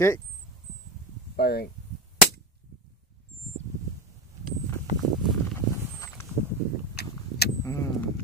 Okay. Firing. Mm.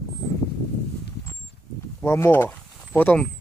One more. Bottom.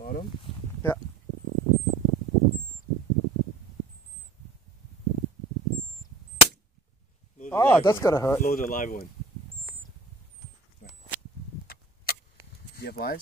Bottom? Yeah. Ah, that's gonna hurt. Load the live one. Do you have lives?